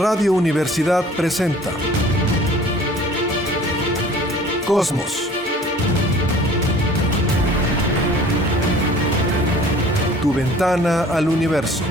Radio Universidad presenta Cosmos. Tu ventana al universo,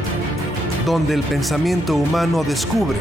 donde el pensamiento humano descubre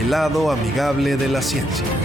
el lado amigable de la ciencia.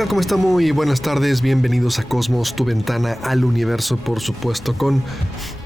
Tal? ¿Cómo está? Muy buenas tardes, bienvenidos a Cosmos, tu ventana al universo, por supuesto, con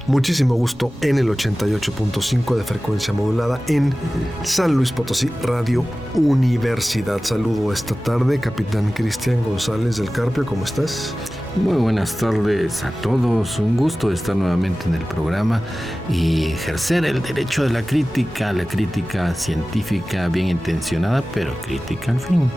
muchísimo gusto en el 88.5 de frecuencia modulada en San Luis Potosí, Radio Universidad. Saludo esta tarde, capitán Cristian González del Carpio, ¿cómo estás? Muy buenas tardes a todos, un gusto estar nuevamente en el programa y ejercer el derecho de la crítica, la crítica científica bien intencionada, pero crítica al fin.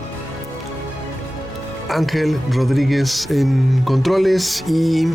Ángel Rodríguez en controles y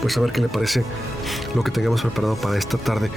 pues a ver qué le parece lo que tengamos preparado para esta tarde.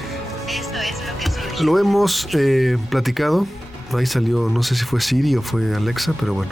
lo hemos eh, platicado, ahí salió, no sé si fue Siri o fue Alexa, pero bueno.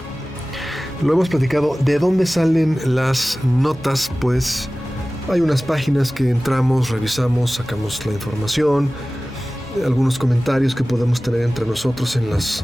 Lo hemos platicado, ¿de dónde salen las notas? Pues hay unas páginas que entramos, revisamos, sacamos la información, algunos comentarios que podemos tener entre nosotros en las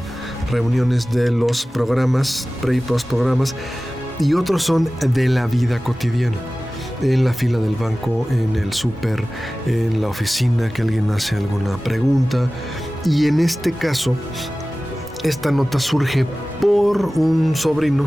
reuniones de los programas, pre y post programas, y otros son de la vida cotidiana. En la fila del banco, en el súper, en la oficina, que alguien hace alguna pregunta. Y en este caso, esta nota surge por un sobrino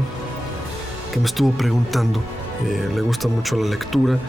que me estuvo preguntando. Eh, le gusta mucho la lectura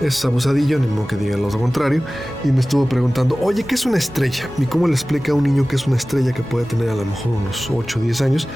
es abusadillo, ni modo que diga lo contrario, y me estuvo preguntando, oye, ¿qué es una estrella? ¿Y cómo le explica a un niño que es una estrella que puede tener a lo mejor unos 8 o 10 años?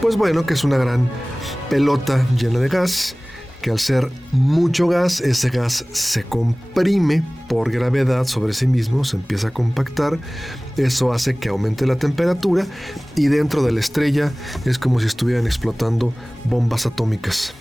Pues bueno, que es una gran pelota llena de gas, que al ser mucho gas, ese gas se comprime por gravedad sobre sí mismo, se empieza a compactar, eso hace que aumente la temperatura y dentro de la estrella es como si estuvieran explotando bombas atómicas.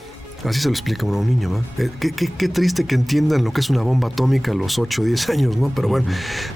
Así se lo explica uno a un niño, ¿va? Eh, qué, triste que entiendan lo que es una bomba atómica a los 8 o 10 años, ¿no? Pero bueno,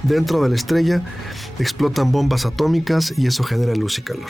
dentro de la estrella explotan bombas atómicas y eso genera luz y calor.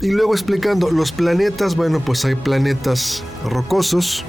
Y luego explicando, los planetas, bueno, pues hay planetas rocosos,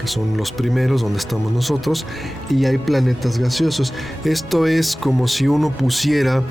que son los primeros donde estamos nosotros, y hay planetas gaseosos. Esto es como si uno pusiera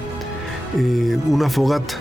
eh, una fogata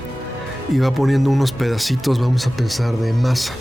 y va poniendo unos pedacitos, vamos a pensar, de masa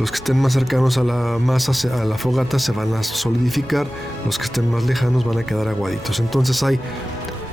los que estén más cercanos a la masa, a la fogata, se van a solidificar, los que estén más lejanos van a quedar aguaditos. Entonces hay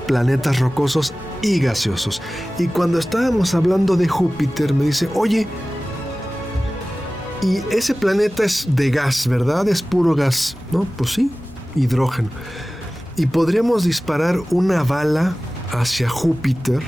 planetas rocosos y gaseosos. Y cuando estábamos hablando de Júpiter, me dice, oye, y ese planeta es de gas, ¿verdad? Es puro gas, ¿no? Pues sí, hidrógeno. Y podríamos disparar una bala hacia Júpiter,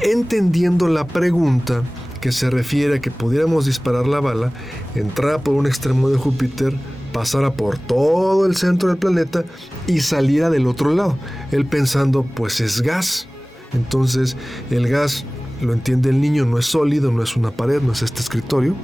entendiendo la pregunta que se refiere a que pudiéramos disparar la bala, entrara por un extremo de Júpiter, pasara por todo el centro del planeta y saliera del otro lado. Él pensando, pues es gas. Entonces el gas, lo entiende el niño, no es sólido, no es una pared, no es este escritorio.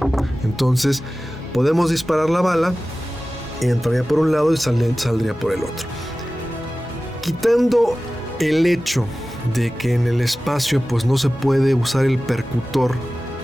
Entonces podemos disparar la bala, entraría por un lado y saldría por el otro. Quitando el hecho de que en el espacio pues no se puede usar el percutor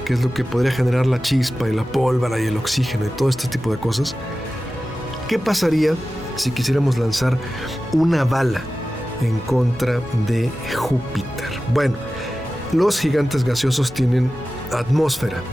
que es lo que podría generar la chispa y la pólvora y el oxígeno y todo este tipo de cosas, ¿qué pasaría si quisiéramos lanzar una bala en contra de Júpiter? Bueno, los gigantes gaseosos tienen atmósfera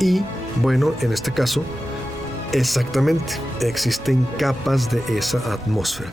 y, bueno, en este caso, exactamente, existen capas de esa atmósfera.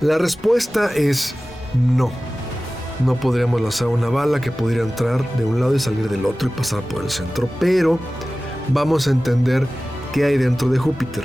La respuesta es no no podríamos lanzar una bala que pudiera entrar de un lado y salir del otro y pasar por el centro, pero vamos a entender qué hay dentro de Júpiter.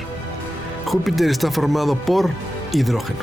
Júpiter está formado por hidrógeno.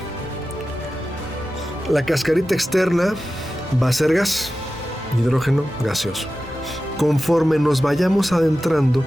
La cascarita externa va a ser gas, hidrógeno gaseoso. Conforme nos vayamos adentrando,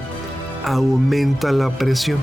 aumenta la presión.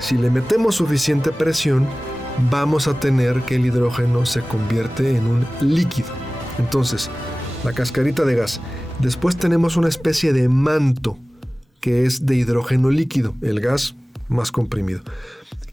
Si le metemos suficiente presión, vamos a tener que el hidrógeno se convierte en un líquido. Entonces, la cascarita de gas. Después tenemos una especie de manto que es de hidrógeno líquido. El gas más comprimido.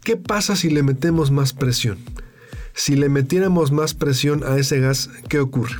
¿Qué pasa si le metemos más presión? Si le metiéramos más presión a ese gas, ¿qué ocurre?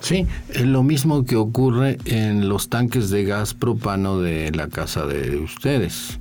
Sí, es lo mismo que ocurre en los tanques de gas propano de la casa de ustedes.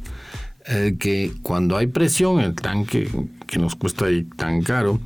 Eh, que cuando hay presión, el tanque que nos cuesta tan caro,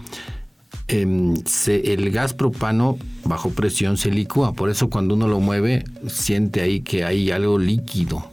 em, el gas propano bajo presión se licúa. Por eso cuando uno lo mueve, siente ahí que hay algo líquido.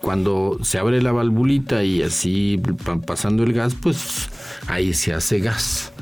Cuando se abre la valvulita y así pasando el gas, pues ahí se hace gas.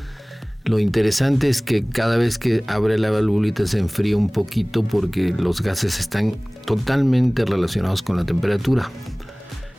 Lo interesante es que cada vez que abre la valvulita se enfría un poquito porque los gases están totalmente relacionados con la temperatura.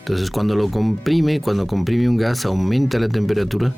Entonces cuando lo comprime, cuando comprime un gas aumenta la temperatura,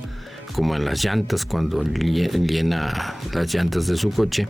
como en las llantas cuando llena las llantas de su coche,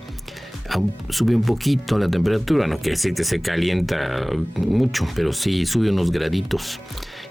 sube un poquito la temperatura, no quiere decir que se calienta mucho, pero sí sube unos graditos.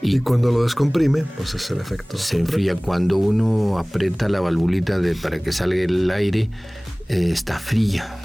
Y, cuando lo descomprime, pues es el efecto. Se enfría. Cuando uno aprieta la valvulita de, para que salga el aire, eh, está fría.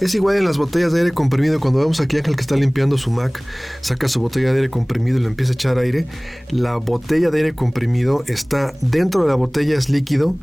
Es igual en las botellas de aire comprimido. Cuando vemos aquí Ángel que está limpiando su Mac, saca su botella de aire comprimido y le empieza a echar aire. La botella de aire comprimido está dentro de la botella, es líquido,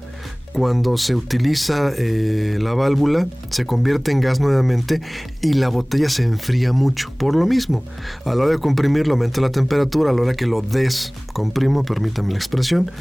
cuando se utiliza eh, la válvula, se convierte en gas nuevamente y la botella se enfría mucho. Por lo mismo, a la hora de comprimirlo aumenta la temperatura, a la hora que lo descomprimo, permítame la expresión,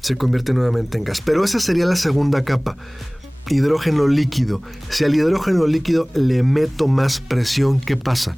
se convierte nuevamente en gas. Pero esa sería la segunda capa. Hidrógeno líquido. Si al hidrógeno líquido le meto más presión, ¿qué pasa?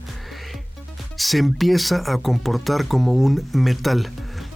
Se empieza a comportar como un metal.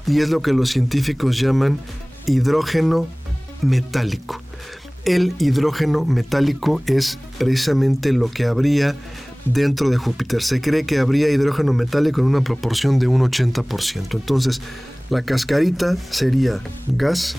Y es lo que los científicos llaman hidrógeno metálico. El hidrógeno metálico es precisamente lo que habría dentro de Júpiter. Se cree que habría hidrógeno metálico en una proporción de un 80%. Entonces, la cascarita sería gas,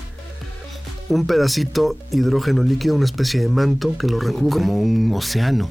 un pedacito hidrógeno líquido, una especie de manto que lo recubre. Como un océano.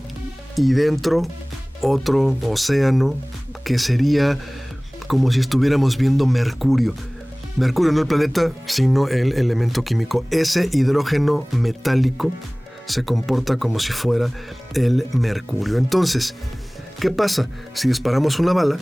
Y dentro otro océano que sería como si estuviéramos viendo Mercurio. Mercurio no el planeta, sino el elemento químico. Ese hidrógeno metálico se comporta como si fuera el mercurio. Entonces, ¿qué pasa? Si disparamos una bala,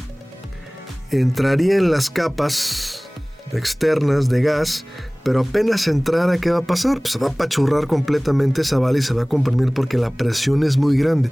entraría en las capas externas de gas, pero apenas entrara, ¿qué va a pasar? Pues se va a apachurrar completamente esa bala y se va a comprimir porque la presión es muy grande.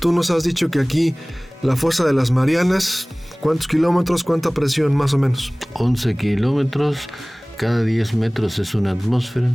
Tú nos has dicho que aquí la fuerza de las Marianas ¿Cuántos kilómetros? ¿Cuánta presión más o menos? 11 kilómetros, cada 10 metros es una atmósfera,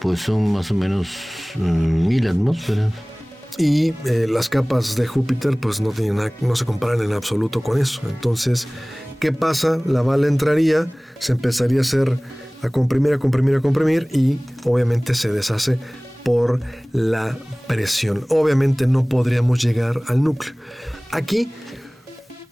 pues son más o menos mm, mil atmósferas. Y eh, las capas de Júpiter pues no, tienen, no se comparan en absoluto con eso. Entonces, ¿qué pasa? La bala entraría, se empezaría a hacer, a comprimir, a comprimir, a comprimir y obviamente se deshace por la presión. Obviamente no podríamos llegar al núcleo. Aquí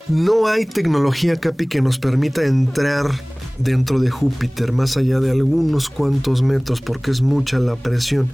no hay tecnología, Capi, que nos permita entrar dentro de Júpiter más allá de algunos cuantos metros porque es mucha la presión.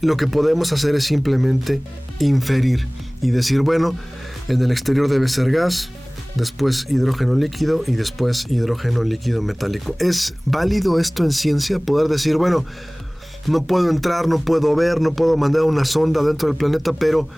Lo que podemos hacer es simplemente inferir y decir, bueno, en el exterior debe ser gas, después hidrógeno líquido y después hidrógeno líquido metálico. ¿Es válido esto en ciencia? Poder decir, bueno, no puedo entrar, no puedo ver, no puedo mandar una sonda dentro del planeta, pero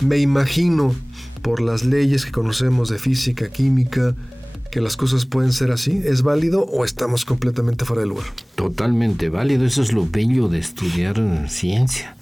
me imagino por las leyes que conocemos de física, química, que las cosas pueden ser así? ¿Es válido o estamos completamente fuera de lugar? Totalmente válido, eso es lo bello de estudiar ciencia,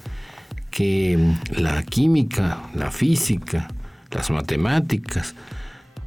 que la química, la física, las matemáticas,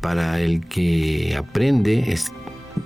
para el que aprende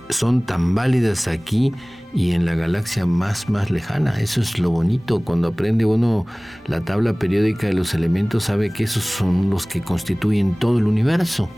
son tan válidas aquí y en la galaxia más más lejana. Eso es lo bonito. Cuando aprende uno la tabla periódica de los elementos, sabe que esos son los que constituyen todo el universo.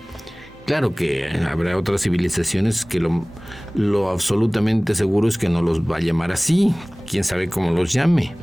Claro que habrá otras civilizaciones que lo, absolutamente seguro es que no los va a llamar así, quién sabe cómo los llame,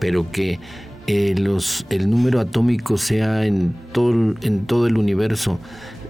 pero que eh, el número atómico sea en todo, en todo el universo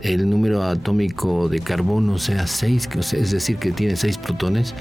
el número atómico de carbono sea 6, es decir, que tiene 6 protones,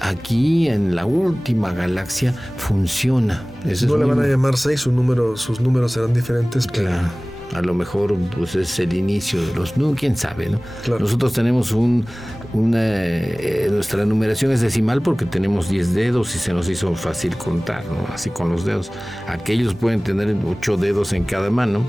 aquí en la última galaxia funciona. no le van a llamar 6, sus números, sus números serán diferentes. Claro. A lo mejor pues es el inicio de los no, quién sabe, ¿no? Nosotros tenemos un una eh, nuestra numeración es decimal porque tenemos 10 dedos y se nos hizo fácil contar, ¿no? Así con los dedos. Aquellos pueden tener 8 dedos en cada mano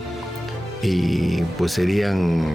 y pues serían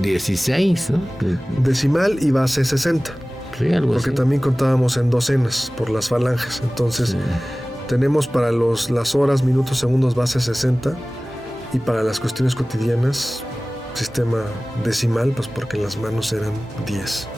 16, ¿no? Decimal y base 60. Sí, algo Porque también contábamos en docenas por las falanges. Entonces, tenemos para los, las horas, minutos, segundos, base 60 y para las cuestiones cotidianas, sistema decimal, pues porque en las manos eran 10.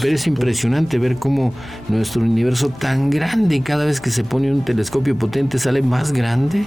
pero es impresionante ver cómo nuestro universo tan grande, cada vez que se pone un telescopio potente sale más grande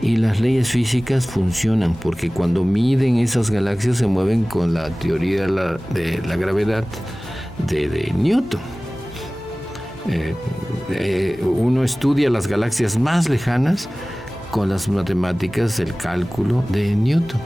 y las leyes físicas funcionan, porque cuando miden esas galaxias se mueven con la teoría de la, gravedad de, Newton. Eh, eh, uno estudia las galaxias más lejanas con las matemáticas del cálculo de Newton,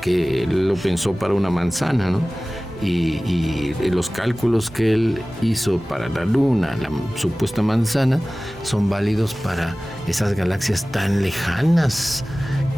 que lo pensó para una manzana, ¿no? Y, los cálculos que él hizo para la luna, la supuesta manzana, son válidos para esas galaxias tan lejanas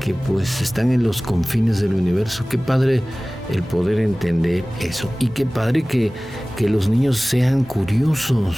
que pues están en los confines del universo. Qué padre el poder entender eso. Y qué padre que, que los niños sean curiosos,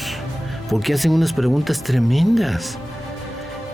porque hacen unas preguntas tremendas.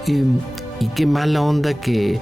Y y qué mala onda que,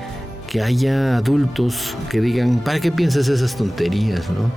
haya adultos que digan, ¿para qué piensas esas tonterías? ¿no?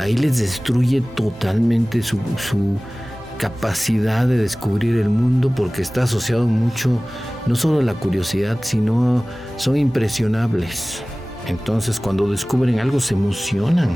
Ahí les destruye totalmente su, capacidad de descubrir el mundo porque está asociado mucho, no solo a la curiosidad, sino son impresionables. Entonces cuando descubren algo se emocionan.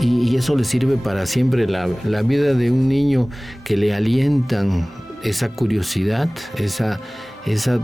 Y, eso les sirve para siempre. La, la, vida de un niño que le alientan esa curiosidad, esa, esa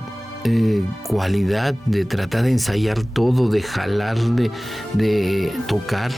eh, cualidad de tratar de ensayar todo, de jalar, de, tocar.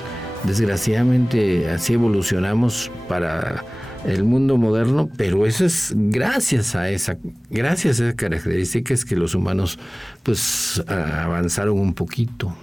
Desgraciadamente así evolucionamos para el mundo moderno, pero eso es gracias a esa, gracias a que los humanos pues avanzaron un poquito,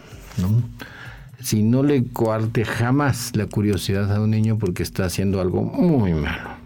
Si no le coarte jamás la curiosidad a un niño porque está haciendo algo muy malo.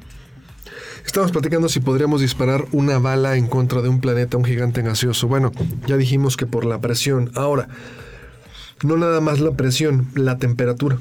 Estamos platicando si podríamos disparar una bala en contra de un planeta, un gigante gaseoso. Bueno, ya dijimos que por la presión. Ahora, no nada más la presión, la temperatura.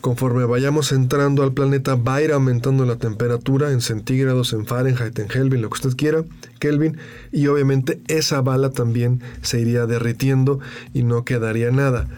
Conforme vayamos entrando al planeta, va a ir aumentando la temperatura en centígrados, en Fahrenheit, en Kelvin, lo que usted quiera, Kelvin, y obviamente esa bala también se iría derritiendo y no quedaría nada.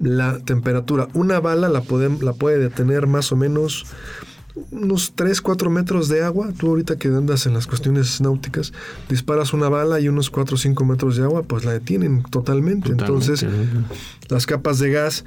La temperatura, una bala la, la puede detener más o menos unos 3, 4 metros de agua, tú ahorita que andas en las cuestiones náuticas, disparas una bala y unos 4 o 5 metros de agua, pues la detienen totalmente. Entonces, las capas de gas,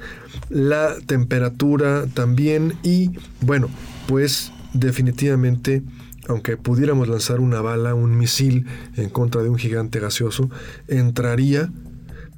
la temperatura también. Y bueno, pues definitivamente, aunque pudiéramos lanzar una bala, un misil en contra de un gigante gaseoso, entraría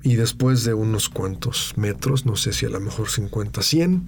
y después de unos cuantos metros, no sé si a lo mejor 50, 100,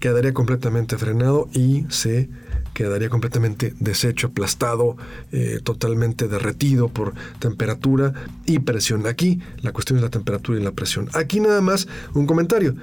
quedaría completamente frenado y se quedaría completamente deshecho, aplastado, eh, totalmente derretido por temperatura y presión. Aquí la cuestión es la temperatura y la presión. Aquí nada más un comentario.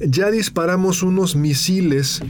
Ya disparamos unos misiles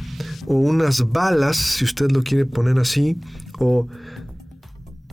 o unas balas, si usted lo quiere poner así, o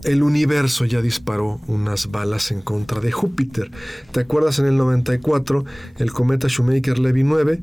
el universo ya disparó unas balas en contra de Júpiter. ¿Te acuerdas en el 94 el cometa Shoemaker-Levy 9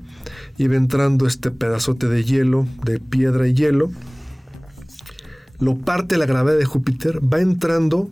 iba entrando este pedazote de hielo, de piedra y hielo? Lo parte la gravedad de Júpiter, va entrando,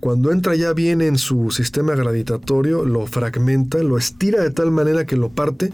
cuando entra ya bien en su sistema gravitatorio, lo fragmenta, lo estira de tal manera que lo parte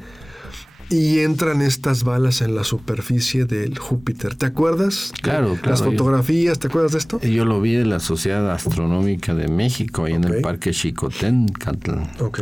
y entran estas balas en la superficie del Júpiter. ¿Te acuerdas? Claro, claro. Las fotografías, ¿te acuerdas de esto? Yo lo vi en la Sociedad Astronómica de México, ahí en el Parque Chicotencatl,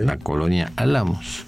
la colonia Álamos.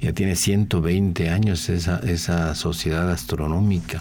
Ya tiene 120 años esa, esa sociedad astronómica.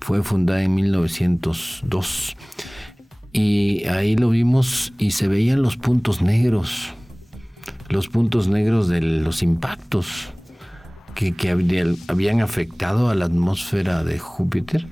Fue fundada en 1902. Y ahí lo vimos y se veían los puntos negros, los puntos negros de los impactos que, habían afectado a la atmósfera de Júpiter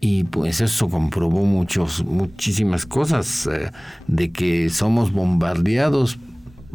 y pues eso comprobó muchos, muchísimas cosas, eh, de que somos bombardeados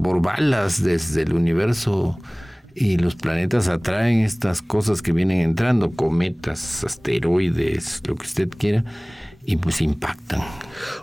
por balas desde el universo y los planetas atraen estas cosas que vienen entrando, cometas, asteroides, lo que usted quiera, y pues impactan.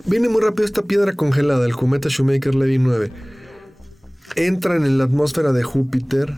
Viene muy rápido esta piedra congelada, el cometa Shoemaker-Levy 9. Entra en la atmósfera de Júpiter,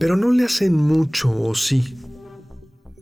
pero no le hacen mucho, ¿o sí?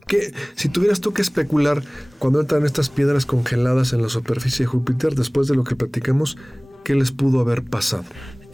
Que si tuvieras tú que especular cuando entran estas piedras congeladas en la superficie de Júpiter, después de lo que platicamos, ¿qué les pudo haber pasado?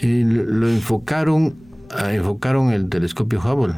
lo enfocaron enfocaron el telescopio Hubble.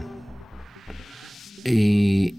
Y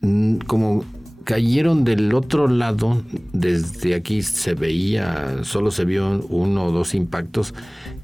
mm, como cayeron del otro lado, desde aquí se veía, solo se vio uno o dos impactos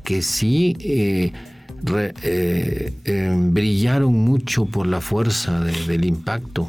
que sí eh, eh, em, brillaron mucho por la fuerza del impacto.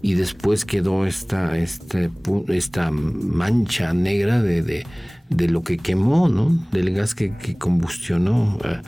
Y después quedó esta, este, esta mancha negra de, lo que quemó, ¿no? Del gas que, que combustionó. Ah,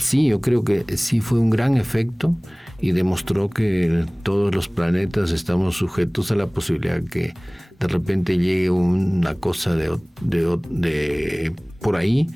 sí, yo creo que sí fue un gran efecto y demostró que todos los planetas estamos sujetos a la posibilidad que de repente llegue una cosa de, de, por ahí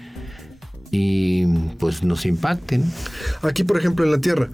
y pues nos impacten. Aquí, por ejemplo, en la Tierra,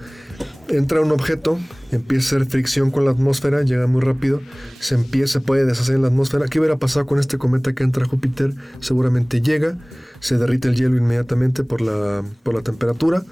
entra un objeto, empieza a hacer fricción con la atmósfera, llega muy rápido, se empieza, puede deshacer en la atmósfera. ¿Qué hubiera pasado con este cometa que entra a Júpiter? Seguramente llega, se derrite el hielo inmediatamente por la, por la temperatura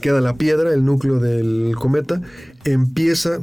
queda la piedra, el núcleo del cometa, empieza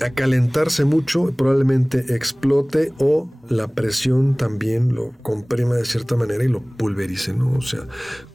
a calentarse mucho, probablemente explote o la presión también lo comprima de cierta manera y lo pulverice, ¿no? O sea,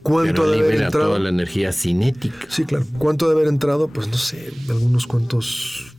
¿cuánto debe haber entrado? toda la energía cinética. Sí, claro. ¿Cuánto debe haber entrado? Pues no sé, algunos cuantos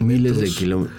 miles de kilómetros.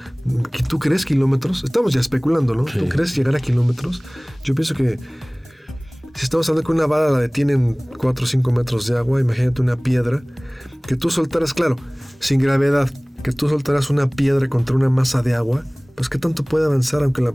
¿Tú crees kilómetros? Estamos ya especulando, ¿no? ¿Tú crees llegar a kilómetros? Yo pienso que si estamos hablando que una bala la detienen 4 o 5 metros de agua, imagínate una piedra, que tú soltaras, claro, sin gravedad, que tú soltaras una piedra contra una masa de agua, pues qué tanto puede avanzar aunque la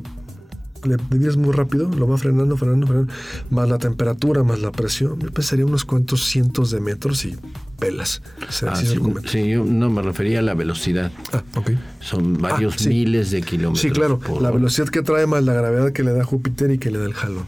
le muy rápido, lo va frenando, frenando, frenando, más la temperatura, más la presión, yo pensaría unos cuantos cientos de metros y pelas. Ah, sí, yo no me refería a la velocidad. Ah, ok. Son varios ah, miles de kilómetros. Sí, claro, la velocidad que trae más la gravedad que le da Júpiter y que le da el jalón.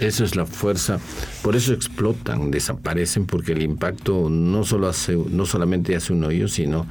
Esa es, la fuerza. Por eso explotan, desaparecen, porque el impacto no, solo hace, no solamente hace un hoyo, sino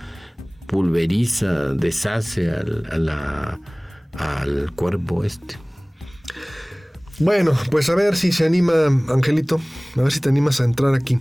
pulveriza, deshace al, al cuerpo este. Bueno, pues a ver si se anima, Angelito, a ver si te animas a entrar aquí.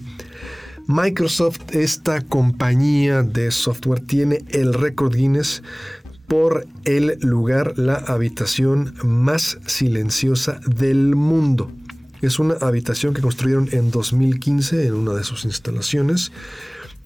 Microsoft, esta compañía de software, tiene el récord Guinness por el lugar, la habitación más silenciosa del mundo. Es una habitación que construyeron en 2015 en una de sus instalaciones,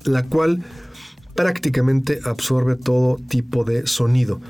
la cual prácticamente absorbe todo tipo de sonido.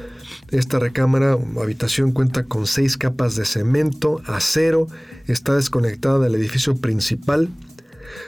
Esta recámara o habitación cuenta con seis capas de cemento, acero, está desconectada del edificio principal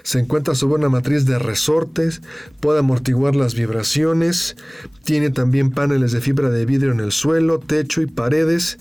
se encuentra sobre una matriz de resortes, puede amortiguar las vibraciones, tiene también paneles de fibra de vidrio en el suelo, techo y paredes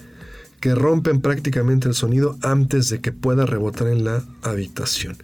que rompen prácticamente el sonido antes de que pueda rebotar en la habitación.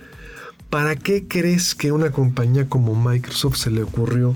¿Para qué crees que una compañía como Microsoft se le ocurrió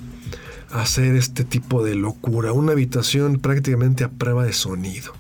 hacer este tipo de locura? Una habitación prácticamente a prueba de sonido.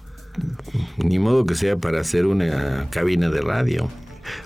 Ni modo que sea para hacer una cabina de radio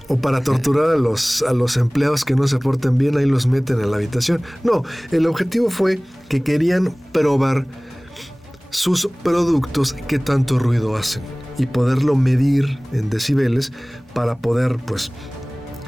o para torturar a los, a los empleados que no se porten bien, ahí los meten en la habitación. No, el objetivo fue que querían probar sus productos que tanto ruido hacen y poderlo medir en decibeles para poder pues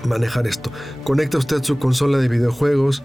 manejar esto. Conecta usted su consola de videojuegos,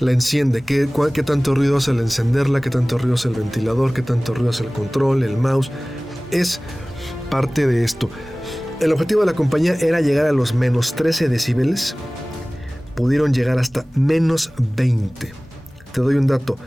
la enciende, ¿Qué, qué tanto ruido hace el encenderla, qué tanto ruido hace el ventilador, qué tanto ruido hace el control, el mouse. Es parte de esto. El objetivo de la compañía era llegar a los menos 13 decibeles. Pudieron llegar hasta menos 20. Te doy un dato.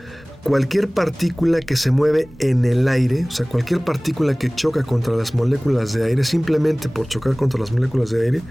Cualquier partícula que se mueve en el aire, o sea, cualquier partícula que choca contra las moléculas de aire, simplemente por chocar contra las moléculas de aire,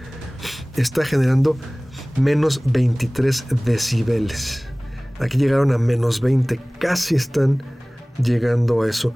está generando menos 23 decibeles. Aquí llegaron a menos 20, casi están llegando a eso.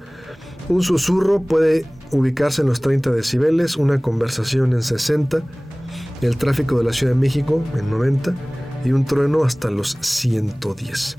Un susurro puede ubicarse en los 30 decibeles, una conversación en 60, el tráfico de la Ciudad de México en 90 y un trueno hasta los 110.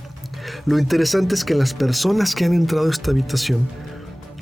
Lo interesante es que las personas que han entrado a esta habitación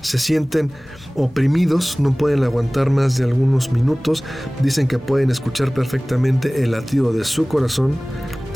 se sienten oprimidos, no pueden aguantar más de algunos minutos, dicen que pueden escuchar perfectamente el latido de su corazón,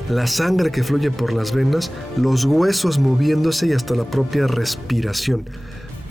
la sangre que fluye por las venas, los huesos moviéndose y hasta la propia respiración.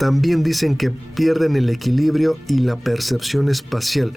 También dicen que pierden el equilibrio y la percepción espacial.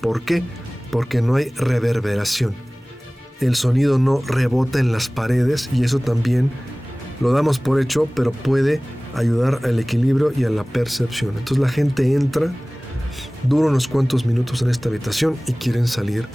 ¿Por qué? Porque no hay reverberación. El sonido no rebota en las paredes y eso también lo damos por hecho, pero puede ayudar al equilibrio y a la percepción. Entonces la gente entra, dura unos cuantos minutos en esta habitación y quieren salir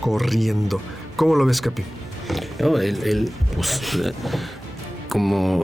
corriendo. ¿Cómo lo ves, Capi? No, el, pues, como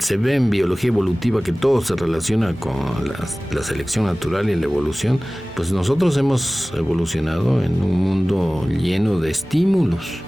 se ve en biología evolutiva que todo se relaciona con la, selección natural y la evolución, pues nosotros hemos evolucionado en un mundo lleno de estímulos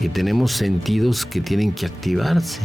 y tenemos sentidos que tienen que activarse.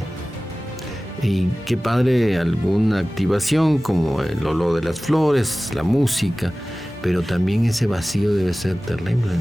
Y qué padre alguna activación como el olor de las flores, la música, pero también ese vacío debe ser terrible.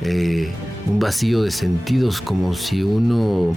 Eh, un vacío de sentidos como si uno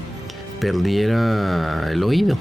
perdiera el oído.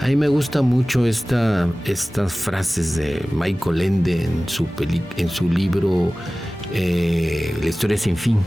A mí me gusta mucho esta, estas frases de Michael Ende en su, en su libro eh, La historia sin fin,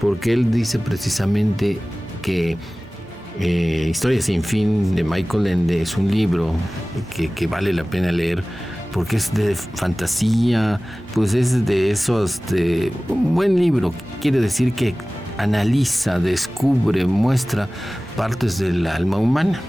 porque él dice precisamente que eh, Historia sin fin de Michael Ende es un libro que, vale la pena leer porque es de fantasía, pues es de esos, de un buen libro, quiere decir que analiza, descubre, muestra partes del alma humana.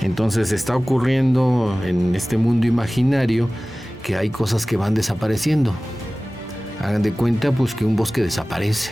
Entonces está ocurriendo en este mundo imaginario que hay cosas que van desapareciendo. Hagan de cuenta pues que un bosque desaparece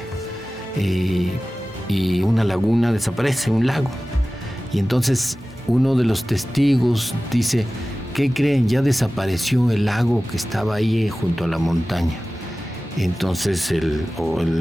eh, y una laguna desaparece, un lago. Y entonces uno de los testigos dice, ¿qué creen? Ya desapareció el lago que estaba ahí junto a la montaña. Entonces el,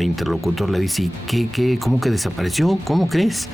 interlocutor le dice, ¿qué, qué, cómo que desapareció? ¿Cómo crees?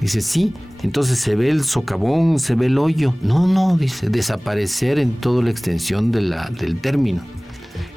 Dice, sí. Entonces se ve el socavón, se ve el hoyo. No, no, dice, desaparecer en toda la extensión del término.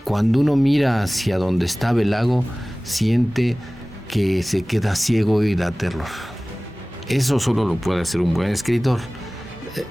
Cuando uno mira hacia donde estaba el lago, siente que se queda ciego y da terror. Eso solo lo puede hacer un buen escritor. Eh,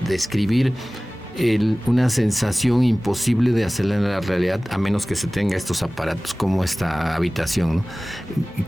describir una sensación imposible de hacerla en la realidad a menos que se tenga estos aparatos como esta habitación,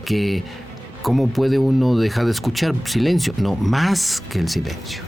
que ¿cómo puede uno dejar de escuchar? Silencio, no, más que el silencio.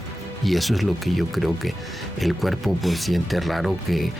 Y eso es lo que yo creo que el cuerpo pues siente raro que,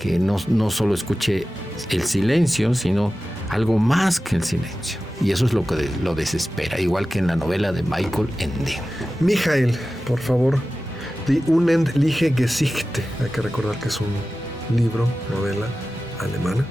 que no, no solo escuche el silencio, sino algo más que el silencio. Y eso es lo que lo desespera, igual que en la novela de Michael Ende. Mijael, por favor, Die Unendliche Gesichte. Hay que recordar que es un libro, novela alemana.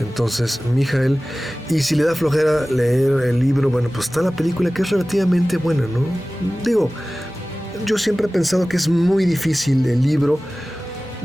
Entonces, Mijael, y si le da flojera leer el libro, bueno, pues está la película que es relativamente buena, ¿no? Digo, yo siempre he pensado que es muy difícil el libro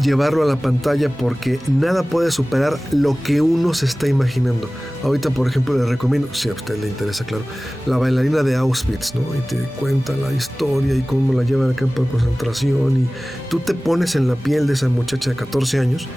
llevarlo a la pantalla porque nada puede superar lo que uno se está imaginando. Ahorita, por ejemplo, le recomiendo, si a usted le interesa, claro, la bailarina de Auschwitz, ¿no? Y te cuenta la historia y cómo la lleva al campo de concentración y tú te pones en la piel de esa muchacha de 14 años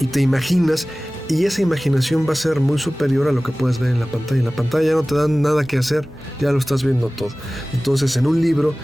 y te imaginas y esa imaginación va a ser muy superior a lo que puedes ver en la pantalla. En la pantalla ya no te dan nada que hacer, ya lo estás viendo todo. Entonces, en un libro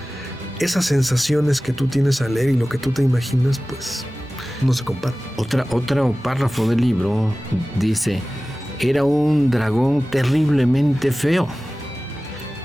esas sensaciones que tú tienes al leer y lo que tú te imaginas, pues no se compara. Otra, otro párrafo del libro dice, era un dragón terriblemente feo,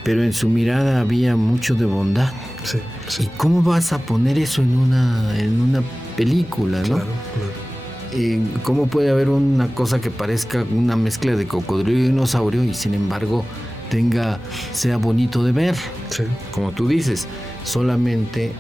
pero en su mirada había mucho de bondad. Sí, sí. ¿Y cómo vas a poner eso en una, en una película, no? Claro, claro. Eh, ¿Cómo puede haber una cosa que parezca una mezcla de cocodrilo y dinosaurio y sin embargo tenga, sea bonito de ver? Sí. Como tú dices solamente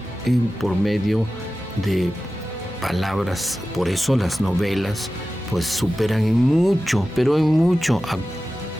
por medio de palabras. Por eso las novelas pues superan en mucho, pero en mucho a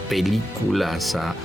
películas, a,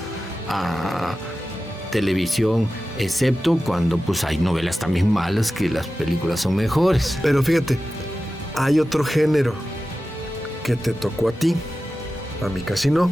televisión, excepto cuando pues hay novelas también malas que las películas son mejores. Pero fíjate, hay otro género que te tocó a ti, a mí casi no,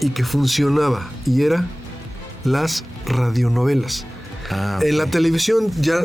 y que funcionaba, y era las radionovelas. Ah, en la televisión ya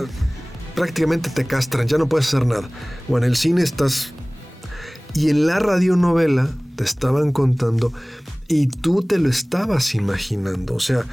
prácticamente te castran, ya no puedes hacer nada. O en el cine estás... Y en la radionovela te estaban contando y tú te lo estabas imaginando. O sea,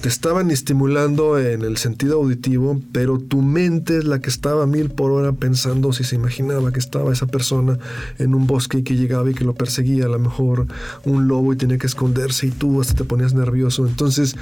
te estaban estimulando en el sentido auditivo, pero tu mente es la que estaba a mil por hora pensando si se imaginaba que estaba esa persona en un bosque y que llegaba y que lo perseguía a lo mejor un lobo y tenía que esconderse y tú hasta te ponías nervioso. Entonces,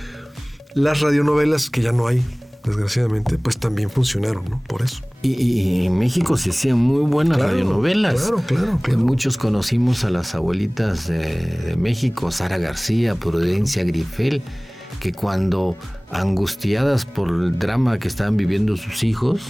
las radionovelas, que ya no hay, desgraciadamente, pues también funcionaron, ¿no? Por eso. Y, en México se hacían muy buenas radionovelas. Claro, claro, claro. Muchos conocimos a las abuelitas de, México, Sara García, Prudencia Grifel, que cuando angustiadas por el drama que estaban viviendo sus hijos,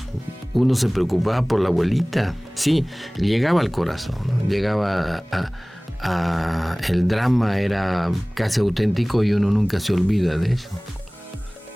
uno se preocupaba por la abuelita. Sí, llegaba al corazón, llegaba a, El drama era casi auténtico y uno nunca se olvida de eso.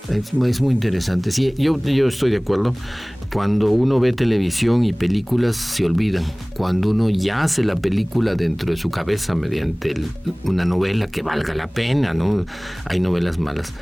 Es, muy interesante. Sí, yo, yo estoy de acuerdo. Cuando uno ve televisión y películas se olvidan. Cuando uno ya hace la película dentro de su cabeza mediante una novela que valga la pena, ¿no? Hay novelas malas.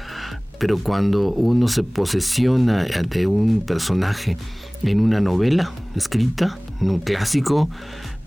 Pero cuando uno se posesiona de un personaje en una novela escrita, en un clásico,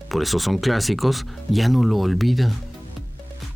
por eso son clásicos, ya no lo olvida.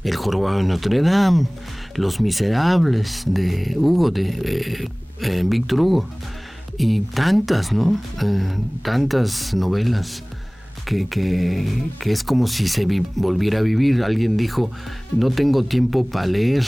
El jorobado de Notre Dame, Los Miserables de Hugo, de eh, eh, Víctor Hugo, y tantas, ¿no? Eh, tantas novelas. Que, que, es como si se volviera a vivir. Alguien dijo, no tengo tiempo para leer,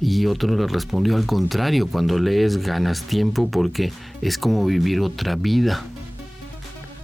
y otro le respondió al contrario, cuando lees ganas tiempo porque es como vivir otra vida.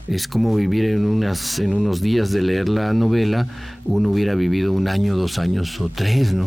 Es como vivir en, unas, en unos días de leer la novela, uno hubiera vivido un año, dos años o tres, ¿no?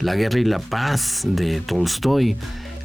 La guerra y la paz de Tolstoy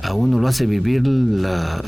a uno lo hace vivir la,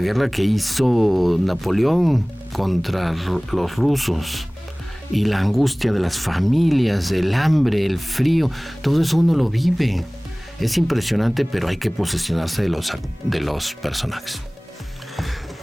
guerra que hizo Napoleón contra los rusos y la angustia de las familias, el hambre, el frío, todo eso uno lo vive. Es impresionante, pero hay que posesionarse de los, de los personajes.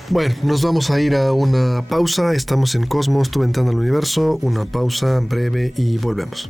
Bueno, nos vamos a ir a una pausa. Estamos en Cosmos, tu ventana al universo. Una pausa breve y volvemos.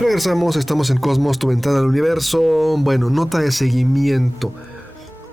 Regresamos, estamos en Cosmos, tu ventana al universo. Bueno, nota de seguimiento.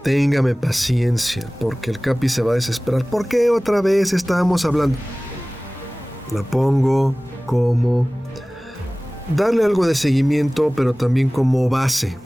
Téngame paciencia, porque el Capi se va a desesperar. ¿Por qué otra vez estábamos hablando? La pongo como darle algo de seguimiento, pero también como base.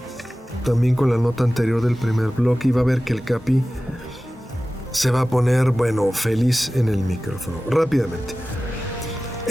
También con la nota anterior del primer bloque y va a ver que el Capi se va a poner, bueno, feliz en el micrófono. Rápidamente.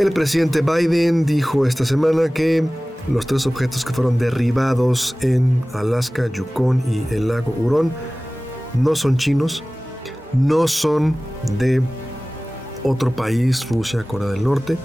El presidente Biden dijo esta semana que los tres objetos que fueron derribados en Alaska, Yukon y el lago Hurón no son chinos, no son de otro país, Rusia, Corea del Norte,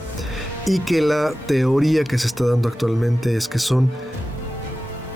y que la teoría que se está dando actualmente es que son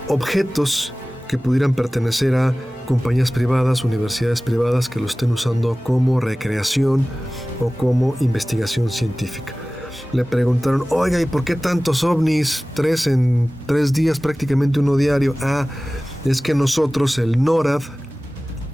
objetos que pudieran pertenecer a compañías privadas, universidades privadas que lo estén usando como recreación o como investigación científica le preguntaron, oiga, ¿y por qué tantos ovnis? Tres en tres días, prácticamente uno diario. Ah, es que nosotros, el NORAD,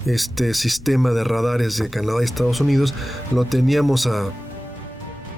este sistema de radares de Canadá y Estados Unidos, lo teníamos a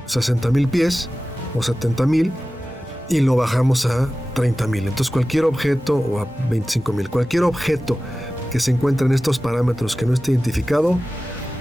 60 mil pies o 70 mil y lo bajamos a 30 mil. Entonces cualquier objeto, o a 25 mil, cualquier objeto que se encuentre en estos parámetros que no esté identificado,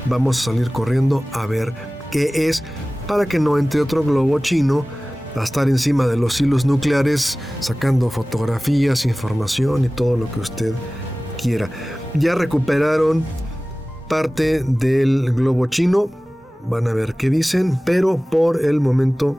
vamos a salir corriendo a ver qué es para que no entre otro globo chino a estar encima de los hilos nucleares sacando fotografías, información y todo lo que usted quiera. Ya recuperaron parte del globo chino, van a ver qué dicen, pero por el momento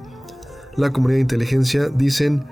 la comunidad de inteligencia dicen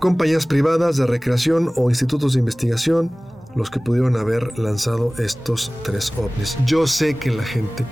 compañías privadas de recreación o institutos de investigación los que pudieron haber lanzado estos tres ovnis. Yo sé que la gente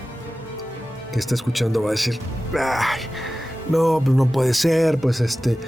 que está escuchando va a decir, Ay, no, pues no puede ser, pues este,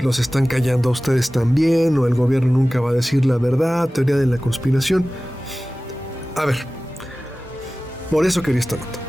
los están callando a ustedes también, o el gobierno nunca va a decir la verdad, teoría de la conspiración. A ver, por eso quería esta nota.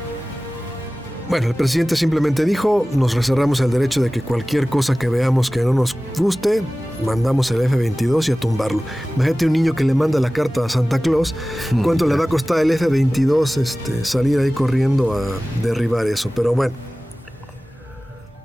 Bueno, el presidente simplemente dijo, nos reserramos el derecho de que cualquier cosa que veamos que no nos guste, mandamos el F-22 y a tumbarlo. Imagínate un niño que le manda la carta a Santa Claus, hmm. ¿cuánto le va a costar el F-22 este, salir ahí corriendo a derribar eso? Pero bueno,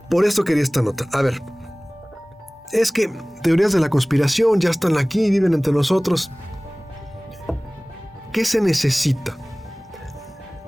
por eso quería esta nota. A ver, es que teorías de la conspiración ya están aquí, viven entre nosotros. ¿Qué se necesita?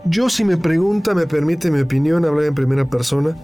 Yo si me pregunta, me permite mi opinión hablar en primera persona.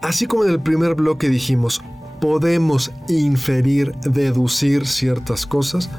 Así como en el primer bloque dijimos, podemos inferir, deducir ciertas cosas,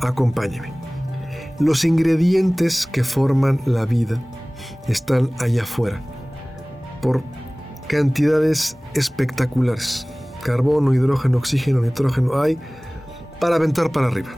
acompáñeme. Los ingredientes que forman la vida están allá afuera, por cantidades espectaculares. Carbono, hidrógeno, oxígeno, nitrógeno, hay para aventar para arriba.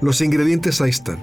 Los ingredientes ahí están.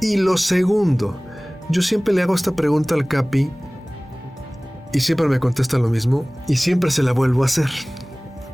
Y lo segundo, yo siempre le hago esta pregunta al Capi y siempre me contesta lo mismo y siempre se la vuelvo a hacer.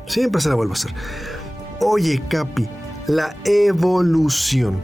Siempre se la vuelvo a hacer. Oye, Capi, la evolución.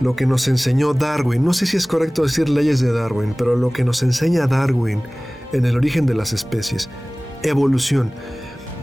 Lo que nos enseñó Darwin, no sé si es correcto decir leyes de Darwin, pero lo que nos enseña Darwin en el origen de las especies, evolución,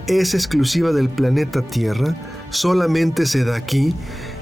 es exclusiva del planeta Tierra, solamente se da aquí,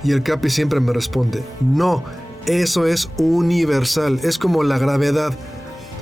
y el Capi siempre me responde, no, eso es universal, es como la gravedad.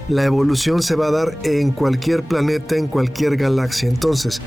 La evolución se va a dar en cualquier planeta, en cualquier galaxia. Entonces,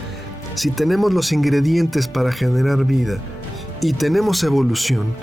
si tenemos los ingredientes para generar vida y tenemos evolución,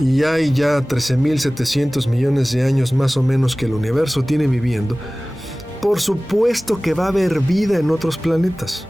y hay ya 13.700 millones de años más o menos que el universo tiene viviendo, por supuesto que va a haber vida en otros planetas.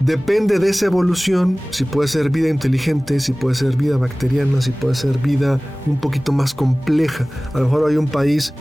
Depende de esa evolución, si puede ser vida inteligente, si puede ser vida bacteriana, si puede ser vida un poquito más compleja. A lo mejor hay un país,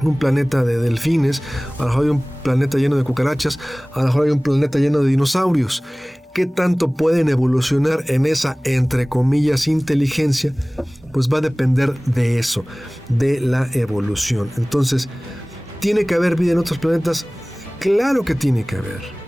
un planeta de delfines, a lo mejor hay un planeta lleno de cucarachas, a lo mejor hay un planeta lleno de dinosaurios. ¿Qué tanto pueden evolucionar en esa, entre comillas, inteligencia? Pues va a depender de eso, de la evolución. Entonces, ¿tiene que haber vida en otros planetas? Claro que tiene que haber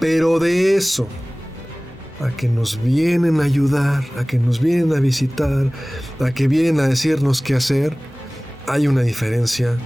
pero de eso, a que nos vienen a ayudar, a que nos vienen a visitar, a que vienen a decirnos qué hacer, hay una diferencia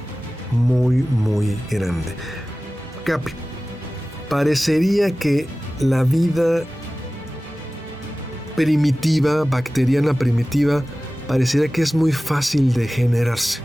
muy, muy grande. Capi, parecería que la vida primitiva, bacteriana primitiva, parecería que es muy fácil de generarse.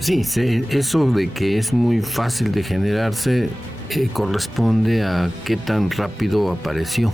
Sí, eso de que es muy fácil de generarse eh, corresponde a qué tan rápido apareció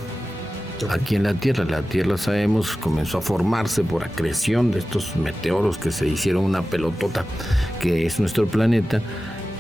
aquí en la Tierra. La Tierra, sabemos, comenzó a formarse por acreción de estos meteoros que se hicieron una pelotota, que es nuestro planeta,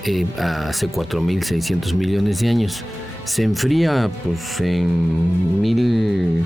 eh, hace 4.600 millones de años. Se enfría, pues, en mil...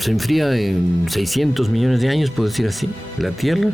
Se enfría en 600 millones de años, puedo decir así, la Tierra.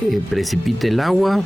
Eh, precipita el agua,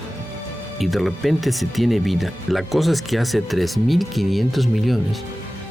y de repente se tiene vida. La cosa es que hace 3.500 millones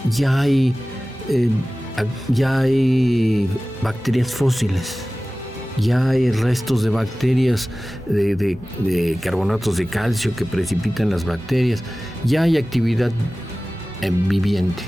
ya hay, eh, ya hay bacterias fósiles, ya hay restos de bacterias, de, de, carbonatos de calcio que precipitan las bacterias, ya hay actividad viviente.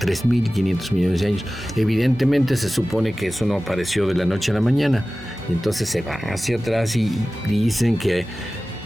3.500 millones de años. Evidentemente se supone que eso no apareció de la noche a la mañana. Entonces se va hacia atrás y dicen que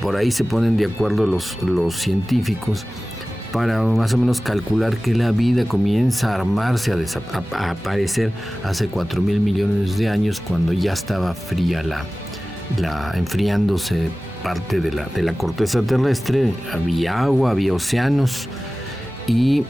por ahí se ponen de acuerdo los, los científicos para más o menos calcular que la vida comienza a armarse, a, aparecer hace 4 mil millones de años cuando ya estaba fría la, la enfriándose parte de la, de la corteza terrestre, había agua, había océanos y,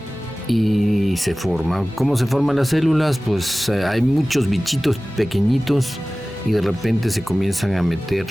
y se forma. ¿Cómo se forman las células? Pues eh, hay muchos bichitos pequeñitos y de repente se comienzan a meter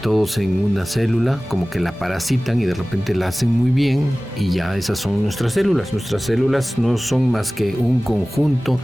todos en una célula, como que la parasitan y de repente la hacen muy bien y ya esas son nuestras células. Nuestras células no son más que un conjunto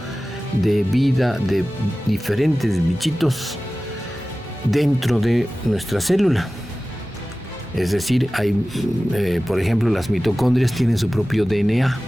de vida de diferentes bichitos dentro de nuestra célula. Es decir, hay, eh, por ejemplo, las mitocondrias tienen su propio DNA.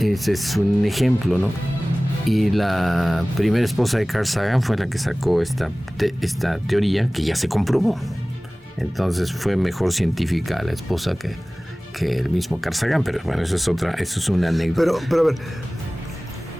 Ese es un ejemplo, ¿no? Y la primera esposa de Carl Sagan fue la que sacó esta, esta teoría que ya se comprobó. Entonces fue mejor científica la esposa que, que el mismo Carl Sagan, pero bueno, eso es otra, eso es una anécdota. Pero, pero a ver,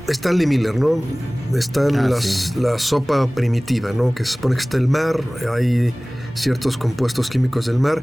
Stanley Miller, ¿no? Está en ah, la sopa primitiva, ¿no? Que se supone que está el mar, hay ciertos compuestos químicos del mar,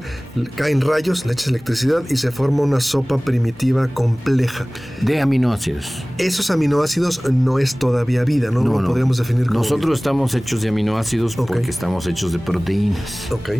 caen rayos, le echas electricidad y se forma una sopa primitiva compleja. De aminoácidos. Esos aminoácidos no es todavía vida, ¿no? No, podríamos definir como Nosotros estamos hechos de aminoácidos porque estamos hechos de proteínas. Ok.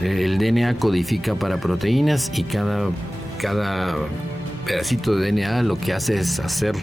El DNA codifica para proteínas y cada, cada pedacito de DNA lo que hace es hacer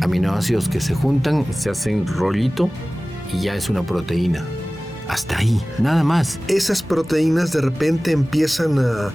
aminoácidos que se juntan, se hacen rollito y ya es una proteína. Hasta ahí, nada más. Esas proteínas de repente empiezan a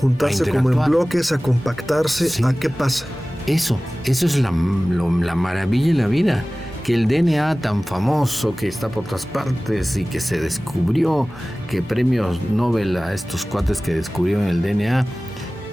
juntarse como en bloques, a compactarse. ¿A qué pasa? Eso, eso es la, la maravilla de la vida que el DNA tan famoso que está por todas partes y que se descubrió, que premios Nobel a estos cuates que descubrieron el DNA,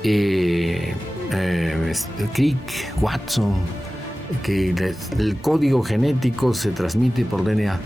eh, eh, Crick, Watson, que el código genético se transmite por DNA.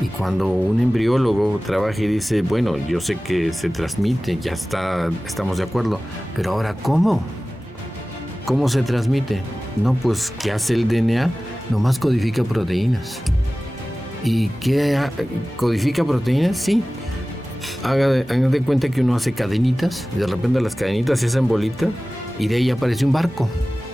Y cuando un embriólogo trabaja y dice, bueno, yo sé que se transmite, ya está, estamos de acuerdo, pero ahora ¿cómo? ¿Cómo se transmite? No, pues ¿qué hace el DNA? nomás codifica proteínas. ¿Y qué codifica proteínas? Sí. Haga de, cuenta que uno hace cadenitas y de repente las cadenitas se hacen bolita y de ahí aparece un barco.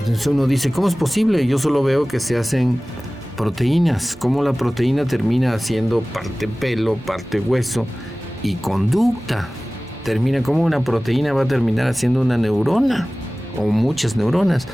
Entonces uno dice, ¿cómo es posible? Yo solo veo que se hacen proteínas. ¿Cómo la proteína termina haciendo parte pelo, parte hueso y conducta? Termina, ¿cómo una proteína va a terminar haciendo una neurona o muchas neuronas?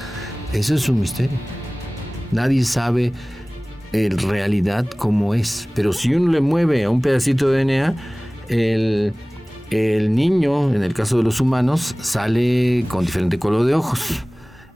Eso es un misterio. Nadie sabe en realidad cómo es. Pero si uno le mueve a un pedacito de DNA, el, el niño, en el caso de los humanos, sale con diferente color de ojos.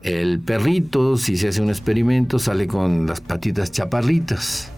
El perrito, si se hace un experimento, sale con las patitas chaparritas.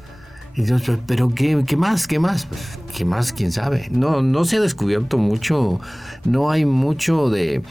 Y pero ¿qué, ¿qué, más? ¿Qué más? Pues, ¿Qué más? ¿Quién sabe? No, no se ha descubierto mucho, no hay mucho de,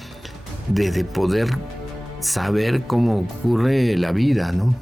de, de poder saber cómo ocurre la vida, ¿no?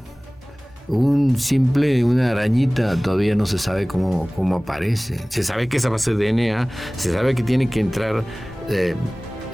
un simple, una arañita, todavía no se sabe cómo, cómo aparece. Se sabe que esa base de DNA, se sabe que tiene que entrar eh,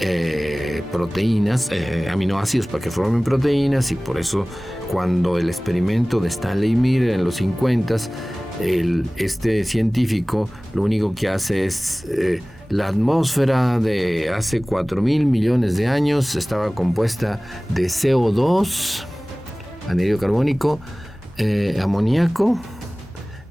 eh, proteínas, eh, aminoácidos para que formen proteínas y por eso cuando el experimento de Stanley Mir en los 50 el, este científico lo único que hace es la atmósfera de hace 4 mil millones de años estaba compuesta de CO2, anhídrido carbónico, eh, amoníaco,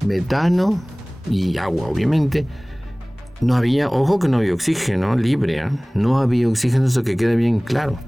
metano y agua, obviamente. No había, ojo que no había oxígeno libre, ¿eh? no había oxígeno, eso que quede bien claro.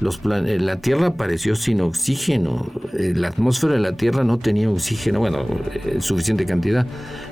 Los eh, la Tierra apareció sin oxígeno, la atmósfera de la Tierra no tenía oxígeno, bueno, suficiente cantidad.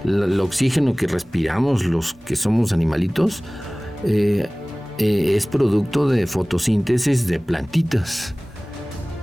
el oxígeno que respiramos, los que somos animalitos, es producto de fotosíntesis de plantitas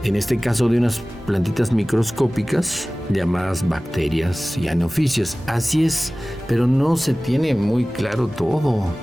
en este caso de unas plantitas microscópicas llamadas bacterias y anofisias. Así es, pero no se tiene muy claro todo.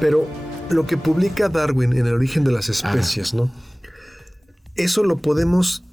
Pero lo que publica Darwin en el origen de las especies, ¿no? Eso lo podemos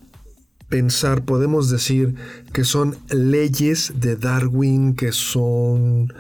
pensar, podemos decir que son leyes de Darwin, que son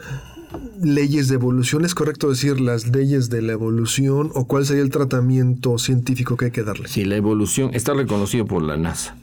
leyes de evolución. ¿Es correcto decir las leyes de la evolución o cuál sería el tratamiento científico que hay que darle? Sí, la evolución está reconocido por la NASA.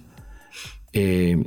Eh,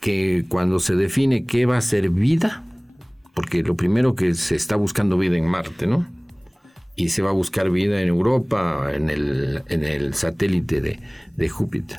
que cuando se define qué va a ser vida, porque lo primero que se está buscando vida en Marte, ¿no? Y se va a buscar vida en Europa, en el, en el satélite de, de Júpiter.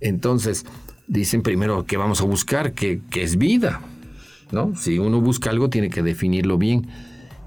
Entonces, dicen primero que vamos a buscar, que, que es vida. ¿No? Si uno busca algo tiene que definirlo bien.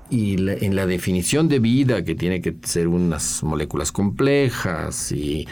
Y en la definición de vida, que tiene que ser unas moléculas complejas y,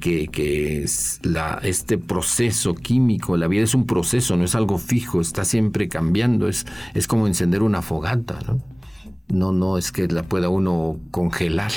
que, la, este proceso químico, la vida es un proceso, no es algo fijo, está siempre cambiando, es, es como encender una fogata, ¿no? No, no es que la pueda uno congelar.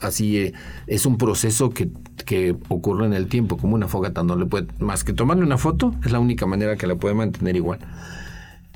Así eh, es un proceso que, que, ocurre en el tiempo, como una fogata. No le puede, más que tomarle una foto, es la única manera que la puede mantener igual.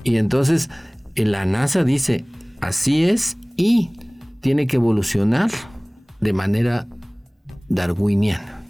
Y entonces la NASA dice, así es y tiene que evolucionar de manera darwiniana.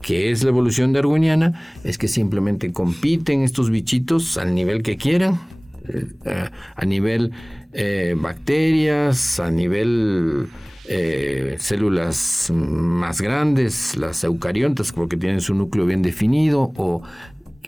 ¿Qué es la evolución darwiniana? Es que simplemente compiten estos bichitos al nivel que quieran, eh, a nivel eh, bacterias, a nivel eh, células más grandes, las eucariontas, porque tienen su núcleo bien definido, o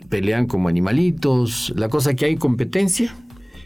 pelean como animalitos. La cosa que hay competencia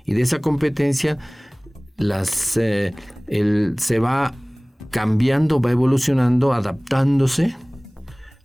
y de esa competencia las, eh, se va cambiando, va evolucionando, adaptándose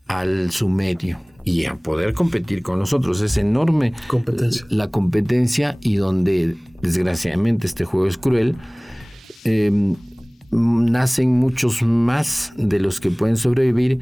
al su medio y a poder competir con nosotros. Es enorme competencia. la competencia y donde desgraciadamente este juego es cruel. Em, nacen muchos más de los que pueden sobrevivir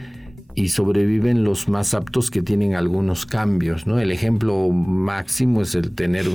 y sobreviven los más aptos que tienen algunos cambios. ¿no? El ejemplo máximo es el tener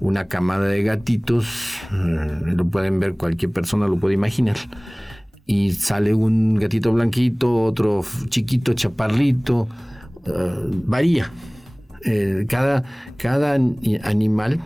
una camada de gatitos, eh, lo pueden ver, cualquier persona lo puede imaginar. Y sale un gatito blanquito, otro chiquito, chaparrito, eh, varía. eh, cada, cada animal,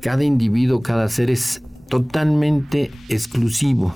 cada individuo, cada ser es totalmente exclusivo.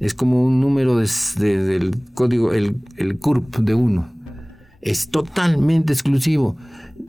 Es como un número del código, el, el CURP de uno. Es totalmente exclusivo.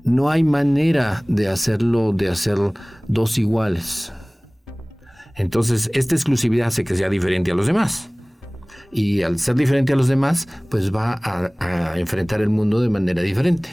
No hay manera de hacerlo, de hacer dos iguales. Entonces, esta exclusividad hace que sea diferente a los demás. Y al ser diferente a los demás, pues va a, enfrentar el mundo de manera diferente.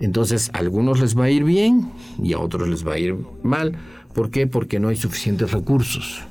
Entonces, a algunos les va a ir bien y a otros les va a ir mal. ¿Por qué? Porque no hay suficientes recursos.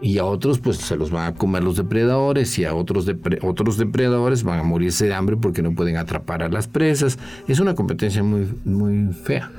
Y a otros, pues se los van a comer los depredadores, y a otros, otros depredadores van a morirse de hambre porque no pueden atrapar a las presas. Es una competencia muy, muy fea.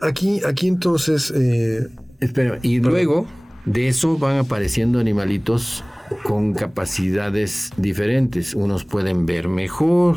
Aquí, aquí entonces. Eh, Espera, y luego de eso van apareciendo animalitos con capacidades diferentes. Unos pueden ver mejor,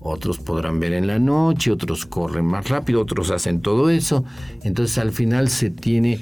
otros podrán ver en la noche, otros corren más rápido, otros hacen todo eso. Entonces al final se tiene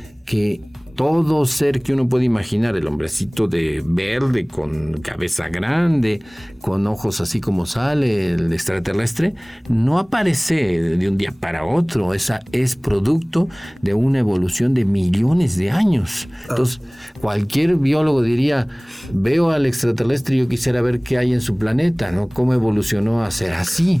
que todo ser que uno puede imaginar, el hombrecito de verde con cabeza grande, con ojos así como sale el extraterrestre, no aparece de un día para otro, esa es producto de una evolución de millones de años. Ah. Entonces, cualquier biólogo diría, veo al extraterrestre y yo quisiera ver qué hay en su planeta, ¿no? ¿Cómo evolucionó a ser así?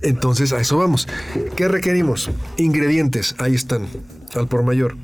Entonces, a eso vamos. ¿Qué requerimos? Ingredientes, ahí están, al por mayor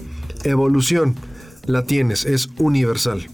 Evolución, la tienes, es universal.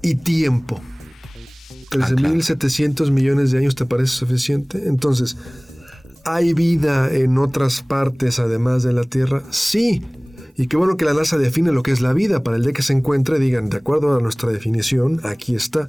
Y tiempo. 13.700 ah, millones de años te parece suficiente? Entonces, ¿hay vida en otras partes además de la Tierra? Sí. Y qué bueno que la NASA define lo que es la vida para el día que se encuentre digan, de acuerdo a nuestra definición, aquí está.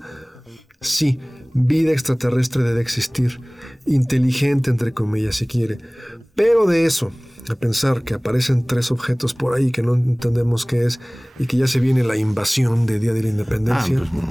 Sí, vida extraterrestre debe existir, inteligente entre comillas si quiere. Pero de eso, a pensar que aparecen tres objetos por ahí que no entendemos qué es y que ya se viene la invasión de Día de la Independencia. Ah, pues,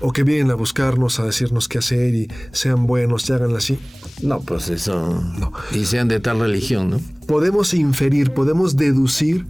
o que vienen a buscarnos, a decirnos qué hacer y sean buenos y háganlo así. No, pues eso. No. Y sean de tal religión, ¿no? Podemos inferir, podemos deducir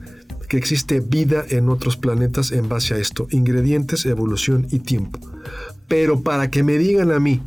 que existe vida en otros planetas en base a esto: ingredientes, evolución y tiempo. Pero para que me digan a mí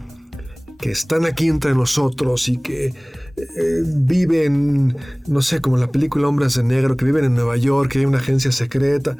que están aquí entre nosotros y que eh, viven, no sé, como la película Hombres de Negro, que viven en Nueva York, que hay una agencia secreta.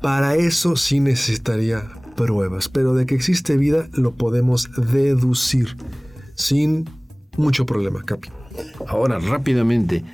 Para eso sí necesitaría pruebas, pero de que existe vida lo podemos deducir sin mucho problema, Capi. Ahora, rápidamente,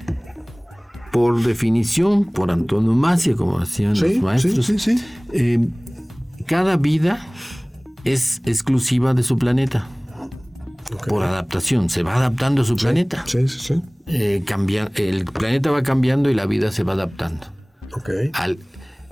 por definición, por antonomasia, como decían los maestros, eh, cada vida es exclusiva de su planeta por adaptación, se va adaptando a su planeta. Sí, sí, sí. Eh, el planeta va cambiando y la vida se va adaptando. Okay. Al,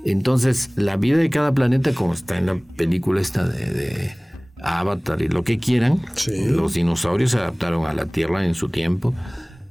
entonces, la vida de cada planeta, como está en la película esta de, Avatar y lo que quieran, los dinosaurios se adaptaron a la Tierra en su tiempo,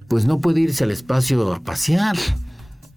pues no puede irse al espacio a pasear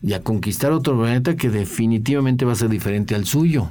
y a conquistar otro planeta que definitivamente va a ser diferente al suyo.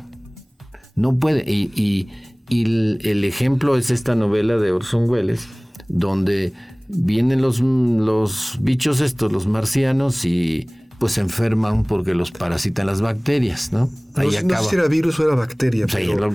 No puede. y y el, ejemplo es esta novela de Orson Welles, donde vienen los, los bichos estos, los marcianos, y pues se enferman porque los parasitan las bacterias, ¿no? Ahí no, acaba. sé si era virus o era bacteria.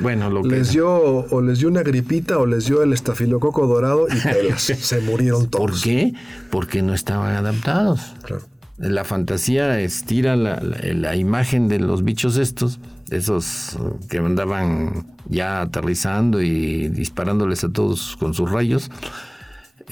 bueno, lo les dio o les dio una gripita o les dio el estafilococo dorado y se murieron todos. ¿Por qué? Porque no estaban adaptados. Claro. La fantasía estira la, la imagen de los bichos estos esos que andaban ya aterrizando y disparándoles a todos con sus rayos,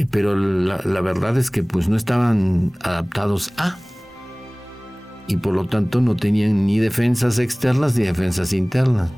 pero la, verdad es que pues no estaban adaptados a y por lo tanto no tenían ni defensas externas ni defensas internas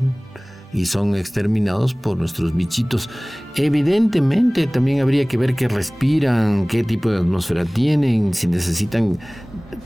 y son exterminados por nuestros bichitos. Evidentemente también habría que ver qué respiran, qué tipo de atmósfera tienen, si necesitan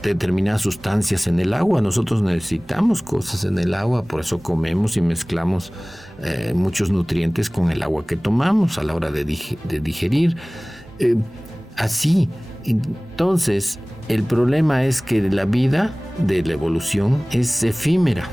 determinadas sustancias en el agua. Nosotros necesitamos cosas en el agua, por eso comemos y mezclamos eh, muchos nutrientes con el agua que tomamos a la hora de, digerir. Eh, así, entonces, el problema es que la vida de la evolución es efímera,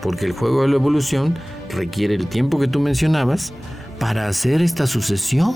porque el juego de la evolución requiere el tiempo que tú mencionabas para hacer esta sucesión.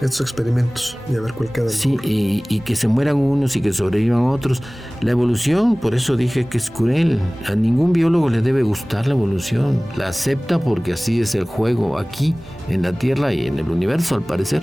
Estos experimentos y a ver cuál queda. Sí, y, que se mueran unos y que sobrevivan otros. La evolución, por eso dije que es cruel. A ningún biólogo le debe gustar la evolución. La acepta porque así es el juego aquí, en la Tierra y en el universo, al parecer.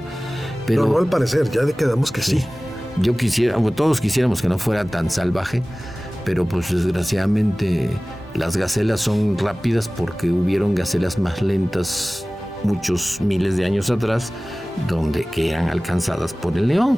Pero no, al parecer, ya quedamos que sí. Yo quisiera, todos quisiéramos que no fuera tan salvaje, pero pues desgraciadamente las gacelas son rápidas porque hubieron gacelas más lentas muchos miles de años atrás, donde que eran alcanzadas por el león.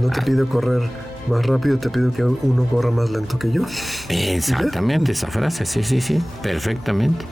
No te ah. pido correr más rápido, te pido que uno corra más lento que yo. Exactamente, esa frase, sí, sí, sí, perfectamente.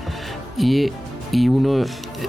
Y, y uno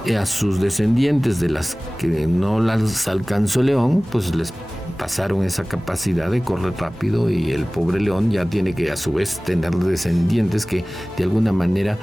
eh, a sus descendientes de las que no las alcanzó León, pues les pasaron esa capacidad de correr rápido y el pobre león ya tiene que a su vez tener descendientes que de alguna manera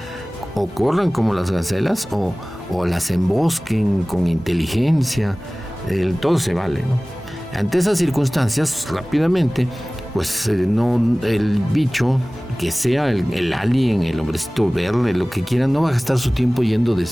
o corran como las gacelas o, o las embosquen con inteligencia, el, todo se vale. Ante esas circunstancias, rápidamente, pues eh, no el bicho, que sea el, alien, el hombrecito verde, lo que quiera, no va a gastar su tiempo yendo de,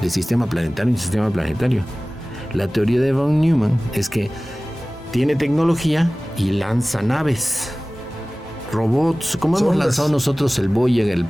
de sistema planetario en sistema planetario. La teoría de von Neumann es que tiene tecnología y lanza naves robots, como hemos lanzado nosotros el Voyager, el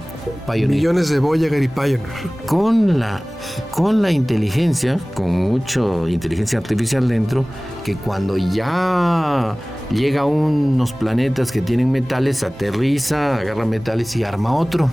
Pioneer. Millones de Voyager y Pioneer. Con la, con la inteligencia, con mucho inteligencia artificial dentro, que cuando ya llega a unos planetas que tienen metales, aterriza, agarra metales y arma otro.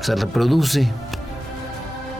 Se reproduce.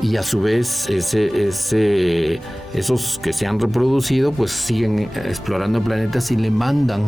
Y a su vez, ese, ese, esos que se han reproducido, pues siguen explorando planetas y le mandan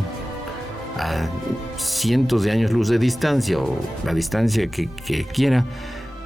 a cientos de años luz de distancia o la distancia que, quiera,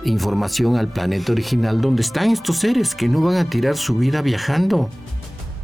información al planeta original donde están estos seres que no van a tirar su vida viajando.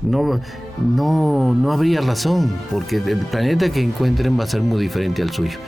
No, no, no habría razón, porque el planeta que encuentren va a ser muy diferente al suyo.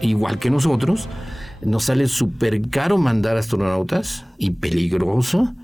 igual que nosotros, nos sale súper caro mandar astronautas y peligroso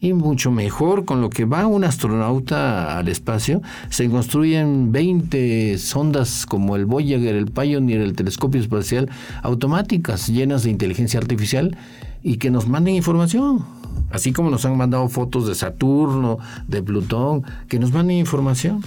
y mucho mejor con lo que va un astronauta al espacio. Se construyen 20 sondas como el Voyager, el Pioneer, el telescopio espacial, automáticas, llenas de inteligencia artificial y que nos manden información. Así como nos han mandado fotos de Saturno, de Plutón, que nos manden información.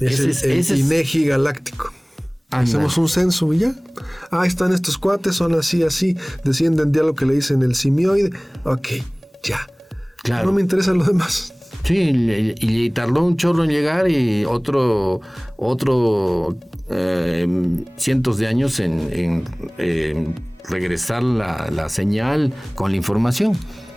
ese, es el INEGI galáctico. Hacemos un censo y ya. Ah, están estos cuates, son así, así, descienden de lo que le dicen el simioide. Ok, ya. No me interesa lo demás. Sí, y, tardó un chorro en llegar y otro, otro eh, cientos de años en, regresar la, señal con la información.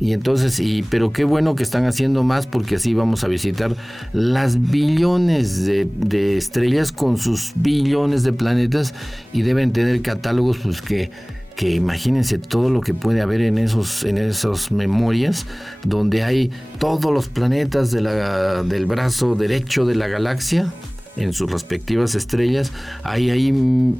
Y entonces, y, pero qué bueno que están haciendo más porque así vamos a visitar las billones de, de estrellas con sus billones de planetas y deben tener catálogos pues que que imagínense todo lo que puede haber en esos en esas memorias donde hay todos los planetas de la, del brazo derecho de la galaxia en sus respectivas estrellas hay ahí un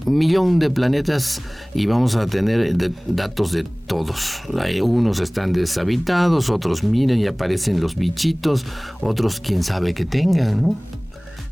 millón de planetas y vamos a tener datos de todos. unos están deshabitados, otros miren y aparecen los bichitos, otros quién sabe que tengan, ¿no?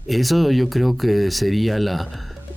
Eso yo creo que sería la,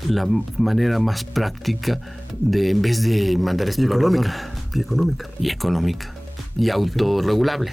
la manera más práctica de, en vez de mandar explorador. Y económica. Y económica. Y autorregulable.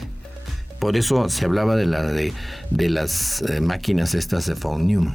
Por eso se hablaba de la de, de las eh, máquinas estas de Von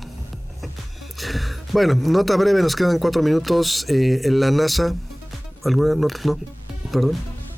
Bueno, nota breve, nos quedan cuatro minutos. Eh, en la NASA, ¿alguna nota? No, perdón.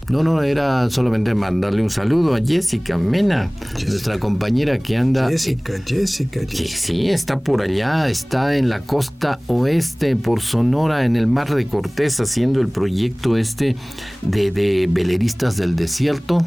No, no, era solamente mandarle un saludo a Jessica Mena, nuestra compañera que anda. Jessica, Jessica, Jessica. Sí, está por allá, está en la costa oeste, por Sonora, en el Mar de Cortés, haciendo el proyecto este de, veleristas del desierto.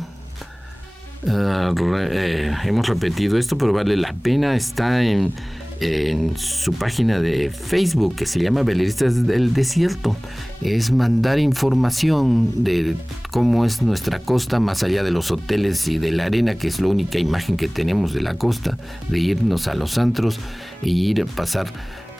Ah, eh, hemos repetido esto, pero vale la pena. Está en en su página de Facebook que se llama Veleristas del Desierto. Es mandar información de cómo es nuestra costa más allá de los hoteles y de la arena, que es la única imagen que tenemos de la costa, de irnos a los antros e ir a pasar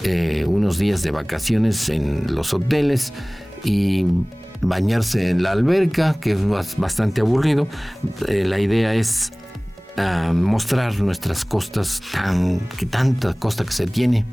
eh, unos días de vacaciones en los hoteles y bañarse en la alberca, que es bastante aburrido. Eh, la idea es mostrar nuestras costas, tan, que tanta costa que se tiene,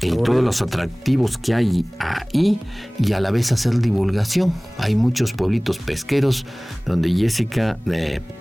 y todos los atractivos que hay ahí y a la vez hacer divulgación. Hay muchos pueblitos pesqueros donde Jessica,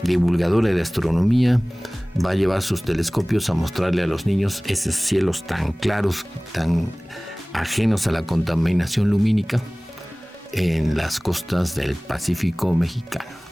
divulgadora de astronomía, va a llevar sus telescopios a mostrarle a los niños esos cielos tan claros, tan ajenos a la contaminación lumínica en las costas del Pacífico mexicano.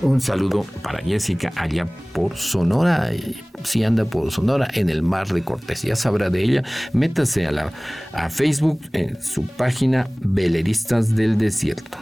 Un saludo para Jessica allá por Sonora. Si anda por Sonora, en el Mar de Cortés. Ya sabrá de ella. Métase a, la, a Facebook en su página Veleristas del Desierto.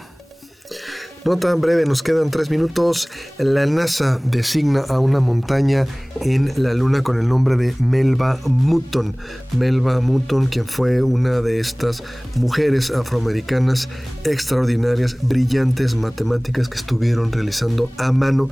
Nota breve, nos quedan tres minutos. La NASA designa a una montaña en la Luna con el nombre de Melba Mutton. Melba Mutton, quien fue una de estas mujeres afroamericanas extraordinarias, brillantes matemáticas que estuvieron realizando a mano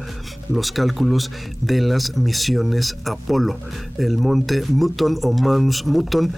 los cálculos de las misiones Apolo. El monte Mutton o Mons Mutton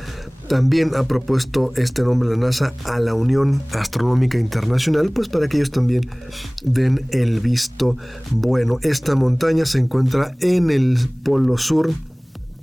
también ha propuesto este nombre la NASA a la Unión Astronómica Internacional, pues para que ellos también den el visto bueno. Esta montaña se encuentra en el polo sur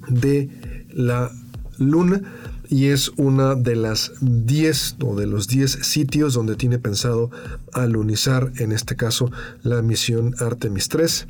de la Luna y es una de las 10 o de los 10 sitios donde tiene pensado alunizar, en este caso, la misión Artemis 3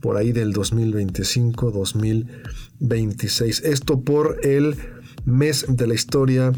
por ahí del 2025-2026. Esto por el mes de la historia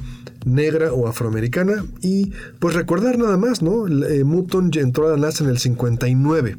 negra o afroamericana. Y pues recordar nada más, ¿no? Eh, Mutton entró a la NASA en el 59.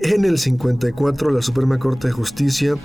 En el 54 la Suprema Corte de Justicia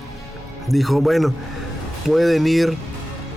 dijo, bueno, pueden ir,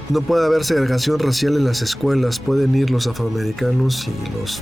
no puede haber segregación racial en las escuelas, pueden ir los afroamericanos y los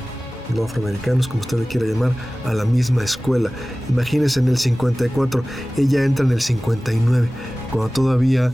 no afroamericanos, como usted le quiera llamar, a la misma escuela. Imagínense en el 54, ella entra en el 59, cuando todavía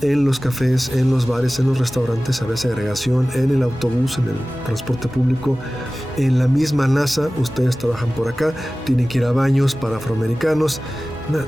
en los cafés, en los bares, en los restaurantes había segregación, en el autobús, en el transporte público, en la misma NASA, ustedes trabajan por acá, tienen que ir a baños para afroamericanos. Una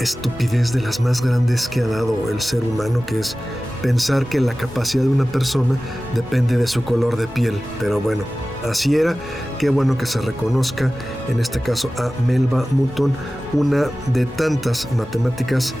estupidez de las más grandes que ha dado el ser humano, que es pensar que la capacidad de una persona depende de su color de piel. Pero bueno, así era. Qué bueno que se reconozca, en este caso a Melba Mutton, una de tantas matemáticas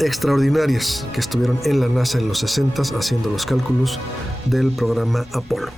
extraordinarias que estuvieron en la NASA en los 60 haciendo los cálculos del programa Apolo.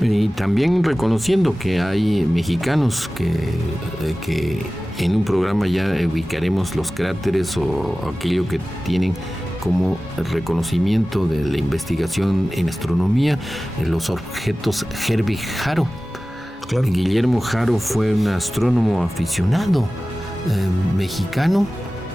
Y también reconociendo que hay mexicanos que, eh, que en un programa ya ubicaremos los cráteres o aquello que tienen como reconocimiento de la investigación en astronomía, los objetos Herbie Haro. Guillermo Haro fue un astrónomo aficionado eh, mexicano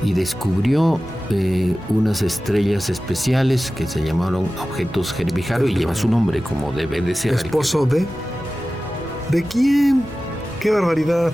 y descubrió eh, unas estrellas especiales que se llamaron objetos Herbijaro y lleva su nombre como debe de ser. ¿Esposo de? ¿De quién? ¡Qué barbaridad!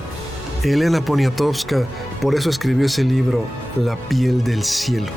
Elena Poniatowska, por eso escribió ese libro, La piel del cielo.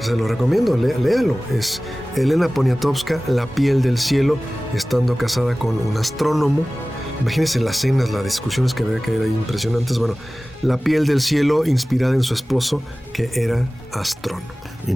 se lo recomiendo, léalo. Es Elena Poniatowska, La piel del cielo, estando casada con un astrónomo Imagínense las cenas, las discusiones que había que eran impresionantes. Bueno, la piel del cielo inspirada en su esposo, que era astrónomo.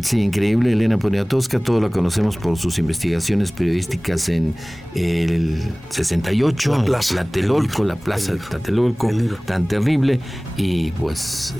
Sí, increíble. Elena Poniatowska, todo la conocemos por sus investigaciones periodísticas en el 68, la plaza, Tlatelolco, la plaza de Tlatelolco, tan terrible, y pues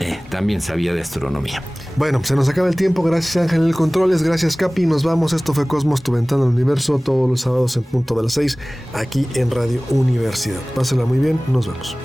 eh, también sabía de astronomía. Bueno, se nos acaba el tiempo. Gracias Ángel el Controles. Gracias Capi. Nos vamos. Esto fue Cosmos, tu ventana al universo. Todos los sábados en punto de las 6 aquí en Radio Universidad. Pásenla muy bien. Nos vemos.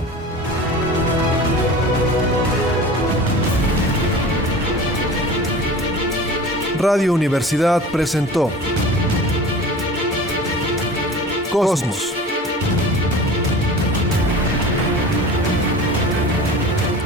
Radio Universidad presentó Cosmos.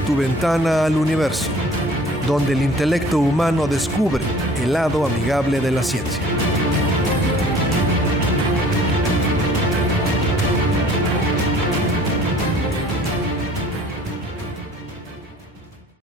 Tu ventana al universo donde el intelecto humano descubre el lado amigable de la ciencia.